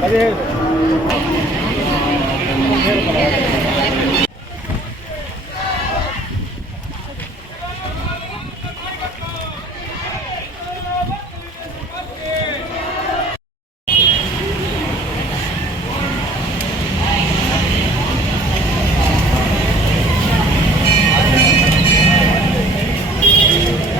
పదిహేను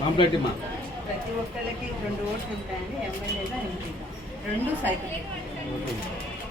కంప్లీట్ అమ్మా ప్రతి ఒక్కరికి రెండు ఓట్లు ఉంటాయండి ఎమ్మెల్యేగా ఎంపీగా రెండు సైకిల్.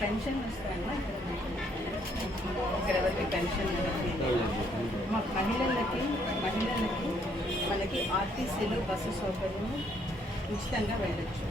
పెన్షన్ వస్తాయమ్మా? ఇక్కడ ఎవరికి పెన్షన్ మా మహిళలకి మహిళలకి మనకి ఆర్టీసీలో బస్సు సౌకర్యం ఉచితంగా వెళ్ళచ్చు.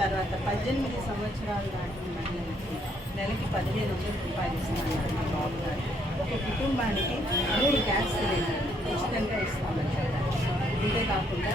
తర్వాత పద్దెనిమిది సంవత్సరాలు దాటిన మహిళలకి నెలకి పదిహేను వందల రూపాయలు ఇస్తున్నారు మా బాబు గారు. ఒక కుటుంబానికి మూడు గ్యాస్ సిలిండర్ ఉచితంగా ఇస్తామని చెప్పారు ఇదే కాకుండా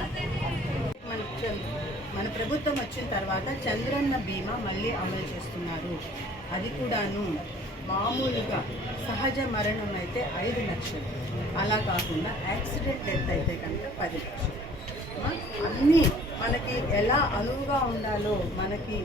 మన మన ప్రభుత్వం వచ్చిన తర్వాత చంద్రన్న బీమా మళ్ళీ అమలు చేస్తున్నారు. అది కూడాను మామూలుగా సహజ మరణం అయితే ఐదు లక్షలు. అలా కాకుండా యాక్సిడెంట్ డెత్ అయితే కనుక పది లక్షలు. అన్నీ మనకి ఎలా అనువుగా ఉండాలో మనకి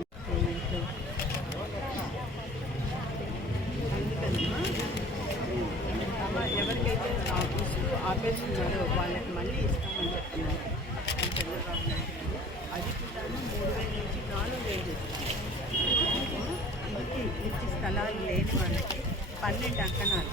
ఎవరికైతే ఆ ఇస్తూ ఆపేస్తున్నారో వాళ్ళకి మళ్ళీ ఇస్తామని చెప్తున్నారు. చంద్రబాబు నాయుడు అది కూడా మూడు వేల నుంచి నాలుగు వేలు. ఇంటి ఇంటి స్థలాలు లేని వాళ్ళకి పన్నెండు అంకణాలు.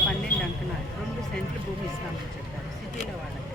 పన్నెండు అంకణాలు. రెండు సెంట్లు భూమి ఇస్తామని చెప్పారు సిటీలో వాళ్ళకి.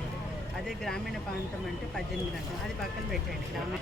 అదే గ్రామీణ ప్రాంతం అంటే పద్దెనిమిది అంకణాలు అది పక్కన పెట్టండి గ్రామీణ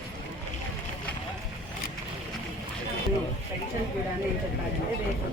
పెన్షన్ కూడా ఏం చెప్పారంటే రేపు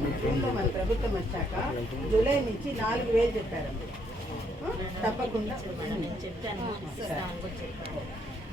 మన ప్రభుత్వం వచ్చాక జూలై నుంచి నాలుగు వేలు చెప్పారండి. ఆ?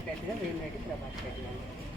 తప్పకుండా చెప్పాను గట్టిగా వేమిరెడ్డి ప్రభాస్ రెడ్డి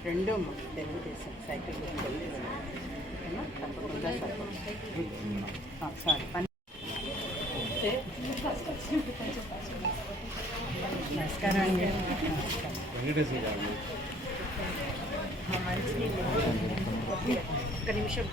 రెండు అమ్మ, తెలుగుదేశం సైకిల్? తప్పకుండా సారీ. నమస్కారం అండి. గారు. ఒక నిమిషం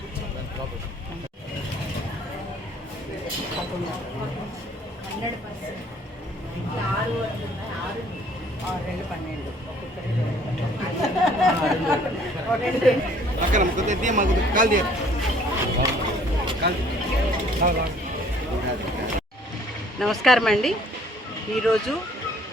హండ్రెడ్ పర్సెంట్ ఆరు ఆరు. రెండు పన్నెండు. ఒక్కొక్కరి రెండు. అక్కడ తీయ మాకు కాల్ నమస్కారం అండి ఈరోజు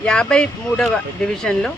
యాభై మూడవ డివిజన్లో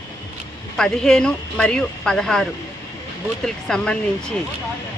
పదిహేను మరియు పదహారు బూతులకు సంబంధించి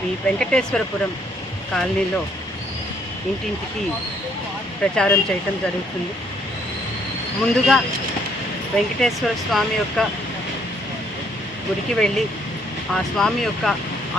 ఈ వెంకటేశ్వరపురం కాలనీలో ఇంటింటికి ప్రచారం చేయటం జరుగుతుంది. ముందుగా వెంకటేశ్వర స్వామి యొక్క గుడికి వెళ్ళి ఆ స్వామి యొక్క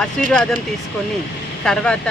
ఆశీర్వాదం తీసుకొని తర్వాత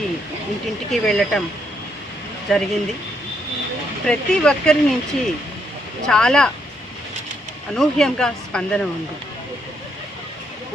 ఈ ఇంటింటికి వెళ్ళటం జరిగింది. ప్రతి ఒక్కరి నుంచి చాలా అనూహ్యంగా స్పందన ఉంది.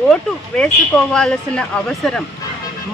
ఓటు వేసుకోవాల్సిన అవసరం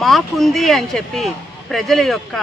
మాకుంది అని చెప్పి ప్రజల యొక్క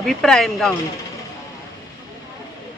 అభిప్రాయంగా ఉంది.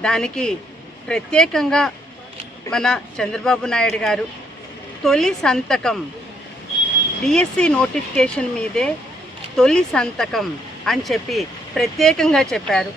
దానికి ప్రత్యేకంగా మన చంద్రబాబు నాయుడు గారు తొలి సంతకం డిఎస్సి నోటిఫికేషన్ మీదే తొలి సంతకం అని చెప్పి ప్రత్యేకంగా చెప్పారు.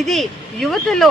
ఇది యువతలో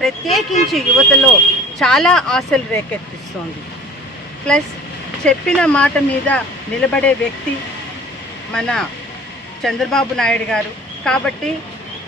ప్రత్యేకించి యువతలో చాలా ఆశలు రేకెత్తిస్తోంది. ప్లస్ చెప్పిన మాట మీద నిలబడే వ్యక్తి మన చంద్రబాబు నాయుడు గారు. కాబట్టి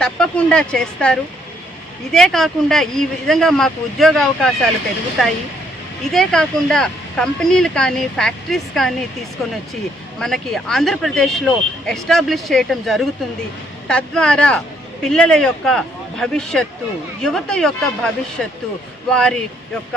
తప్పకుండా చేస్తారు. ఇదే కాకుండా ఈ విధంగా మాకు ఉద్యోగ అవకాశాలు పెరుగుతాయి. ఇదే కాకుండా కంపెనీలు కానీ ఫ్యాక్టరీస్ కానీ తీసుకొని వచ్చి మనకి ఆంధ్రప్రదేశ్లో ఎస్టాబ్లిష్ చేయటం జరుగుతుంది. తద్వారా పిల్లల యొక్క భవిష్యత్తు యువత యొక్క భవిష్యత్తు వారి యొక్క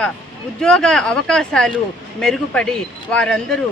ఉద్యోగ అవకాశాలు మెరుగుపడి వారందరూ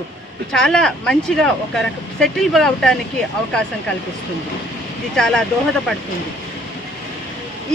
చాలా మంచిగా ఒక రకం సెటిల్ అవటానికి అవకాశం కల్పిస్తుంది. ఇది చాలా దోహదపడుతుంది.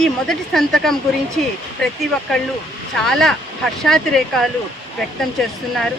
ఈ మొదటి సంతకం గురించి ప్రతి ఒక్కళ్ళు చాలా హర్షాతిరేకాలు వ్యక్తం చేస్తున్నారు.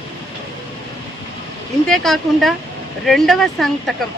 ఇంతే కాకుండా రెండవ సంతకం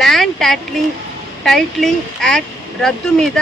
ల్యాండ్ టైట్లింగ్ టైట్లింగ్ యాక్ట్ రద్దు మీద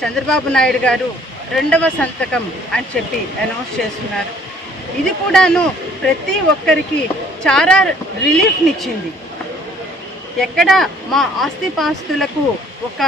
చంద్రబాబు నాయుడు గారు రెండవ సంతకం అని చెప్పి అనౌన్స్ చేస్తున్నారు. ఇది కూడాను ప్రతి ఒక్కరికి చాలా రిలీఫ్నిచ్చింది. ఎక్కడ మా ఆస్తిపాస్తులకు ఒక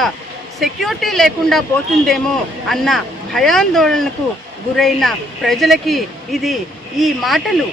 సెక్యూరిటీ లేకుండా పోతుందేమో అన్న భయాందోళనకు గురైన ప్రజలకి ఇది ఈ మాటలు.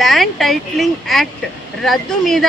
ల్యాండ్ టైట్లింగ్ యాక్ట్ రద్దు మీద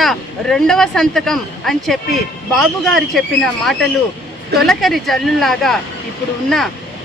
రెండవ సంతకం అని చెప్పి బాబు గారు చెప్పిన మాటలు తొలకరి జల్లులాగా ఇప్పుడు ఉన్న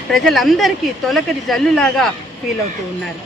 ప్రజలందరికీ తొలకరి జల్లులాగా ఫీల్ అవుతూ ఉన్నారు.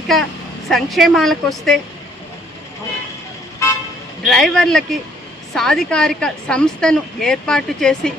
ఇక సంక్షేమాలకు వస్తే డ్రైవర్లకి సాధికారిక సంస్థను ఏర్పాటు చేసి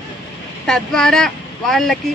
తద్వారా వాళ్ళకి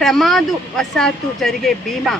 ప్రమాదు వశాత్తు జరిగే బీమా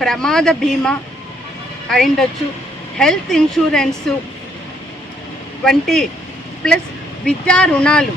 ప్రమాద బీమా అయిండొచ్చు. హెల్త్ ఇన్సూరెన్సు వంటి ప్లస్ విద్యా రుణాలు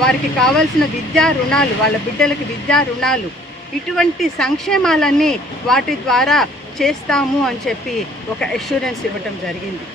వారికి కావాల్సిన విద్యా రుణాలు వాళ్ళ బిడ్డలకి విద్యా రుణాలు ఇటువంటి సంక్షేమాలన్నీ వాటి ద్వారా చేస్తాము అని చెప్పి ఒక అష్యూరెన్స్ ఇవ్వటం జరిగింది.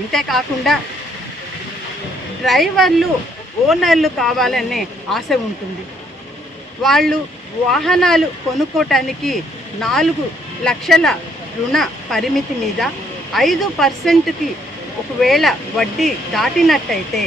ఇంతేకాకుండా డ్రైవర్లు ఓనర్లు కావాలనే ఆశ ఉంటుంది. వాళ్ళు వాహనాలు కొనుక్కోటానికి నాలుగు లక్షల రుణ పరిమితి మీద ఐదు పర్సెంట్కి ఒకవేళ వడ్డీ దాటినట్టయితే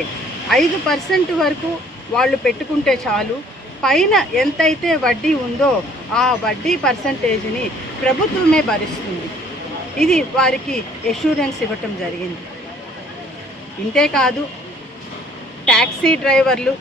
ఐదు పర్సెంట్ వరకు వాళ్ళు పెట్టుకుంటే చాలు. పైన ఎంతైతే వడ్డీ ఉందో ఆ వడ్డీ పర్సంటేజ్ని ప్రభుత్వమే భరిస్తుంది. ఇది వారికి ఎష్యూరెన్స్ ఇవ్వటం జరిగింది. ఇంతే కాదు ట్యాక్సీ డ్రైవర్లు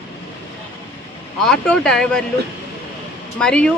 ఆటో డ్రైవర్లు మరియు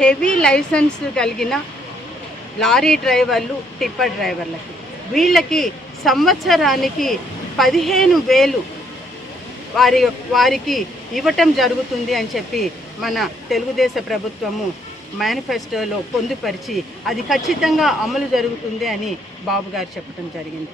హెవీ లైసెన్స్ కలిగిన లారీ డ్రైవర్లు టిప్పర్ డ్రైవర్లకి. వీళ్ళకి సంవత్సరానికి పదిహేను వేలు వారి వారికి ఇవ్వటం జరుగుతుంది అని చెప్పి మన తెలుగుదేశ ప్రభుత్వము మేనిఫెస్టోలో పొందుపరిచి అది ఖచ్చితంగా అమలు జరుగుతుంది అని బాబు గారు చెప్పడం జరిగింది.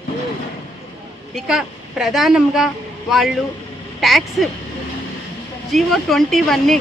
ఇక ప్రధానంగా వాళ్ళు ట్యాక్స్ జీవో ట్వంటీ వన్ని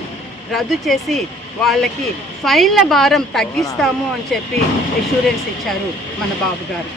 రద్దు చేసి వాళ్ళకి ఫైన్ల భారం తగ్గిస్తాము అని చెప్పి ఇన్సూరెన్స్ ఇచ్చారు మన బాబు గారు.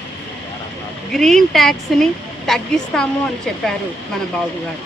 గ్రీన్ ట్యాక్స్ని తగ్గిస్తాము అని చెప్పారు మన బాబు గారు.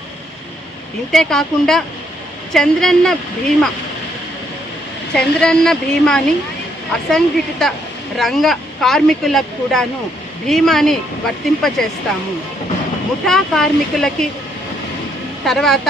ఇంతే కాకుండా చంద్రన్న భీమా చంద్రన్న భీమాని అసంఘటిత రంగ కార్మికులకు కూడాను బీమాని వర్తింపచేస్తాము. ముఠా కార్మికులకి తర్వాత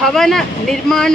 భవన నిర్మాణ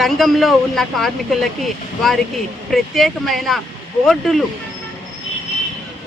రంగంలో ఉన్న కార్మికులకి వారికి ప్రత్యేకమైన బోర్డులు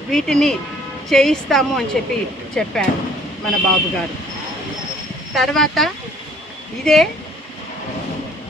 వీటిని చేయిస్తాము అని చెప్పి చెప్పారు మన బాబు గారు. తర్వాత ఇదే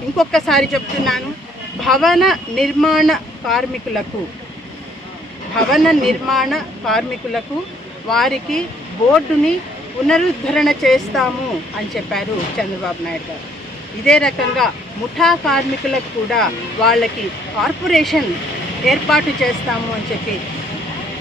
ఇంకొకసారి చెప్తున్నాను. భవన నిర్మాణ కార్మికులకు భవన నిర్మాణ కార్మికులకు వారికి బోర్డుని పునరుద్ధరణ చేస్తాము అని చెప్పారు చంద్రబాబు నాయుడు గారు. ఇదే రకంగా ముఠా కార్మికులకు కూడా వాళ్ళకి కార్పొరేషన్ ఏర్పాటు చేస్తాము అని చెప్పి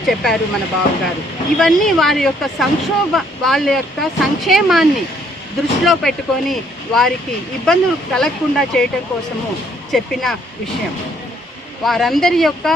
చెప్పారు మన బాబు గారు. ఇవన్నీ వారి యొక్క సంక్షోభ వాళ్ళ యొక్క సంక్షేమాన్ని దృష్టిలో పెట్టుకొని వారికి ఇబ్బందులు కలగకుండా చేయటం కోసము చెప్పిన విషయం. వారందరి యొక్క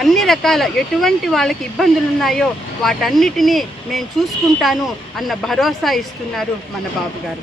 అన్ని రకాల ఎటువంటి వాళ్ళకి ఇబ్బందులు ఉన్నాయో వాటన్నిటినీ మేము చూసుకుంటాను అన్న భరోసా ఇస్తున్నారు మన బాబు గారు.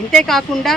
ఇంతే కాకుండా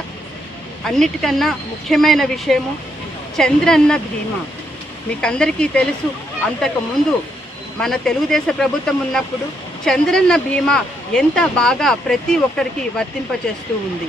అన్నిటికన్నా ముఖ్యమైన విషయము చంద్రన్న భీమా. మీకందరికీ తెలుసు అంతకుముందు మన తెలుగుదేశ ప్రభుత్వం ఉన్నప్పుడు చంద్రన్న భీమా ఎంత బాగా ప్రతి ఒక్కరికి వర్తింపచేస్తూ ఉంది.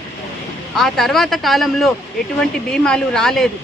ఆ తర్వాత కాలంలో ఎటువంటి బీమాలు రాలేదు.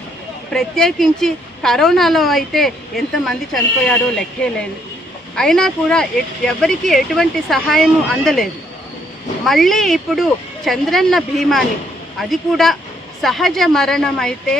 ప్రత్యేకించి కరోనాలో అయితే ఎంతమంది చనిపోయారో లెక్కే లేదు. అయినా కూడా ఎవరికి ఎవరికీ ఎటువంటి సహాయము అందలేదు. మళ్ళీ ఇప్పుడు చంద్రన్న భీమాని అది కూడా సహజ మరణం అయితే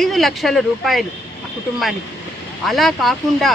ఐదు లక్షల రూపాయలు ఆ కుటుంబానికి. అలా కాకుండా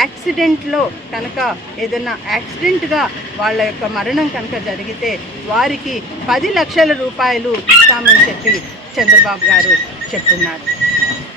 యాక్సిడెంట్లో కనుక ఏదైనా యాక్సిడెంట్గా వాళ్ళ యొక్క మరణం కనుక జరిగితే వారికి పది లక్షల రూపాయలు ఇస్తామని చెప్పి చంద్రబాబు గారు చెప్తున్నారు.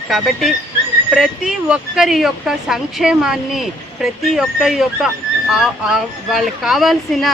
కాబట్టి ప్రతి ఒక్కరి యొక్క సంక్షేమాన్ని ప్రతి ఒక్కరి యొక్క వాళ్ళకి కావాల్సిన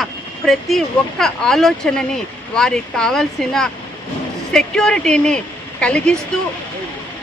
ప్రతి ఒక్క ఆలోచనని వారికి కావాల్సిన సెక్యూరిటీని కలిగిస్తూ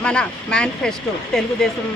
మన మేనిఫెస్టో తెలుగుదేశం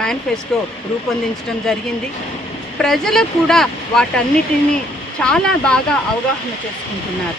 మేనిఫెస్టో రూపొందించడం జరిగింది. ప్రజలు కూడా వాటన్నిటినీ చాలా బాగా అవగాహన చేసుకుంటున్నారు.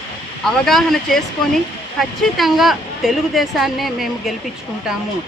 అవగాహన చేసుకొని ఖచ్చితంగా తెలుగుదేశాన్నే మేము గెలిపించుకుంటాము.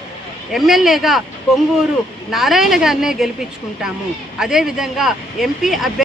ఎమ్మెల్యేగా పొంగూరు నారాయణ గారినే గెలిపించుకుంటాము. అదేవిధంగా ఎంపీ అభ్యర్థి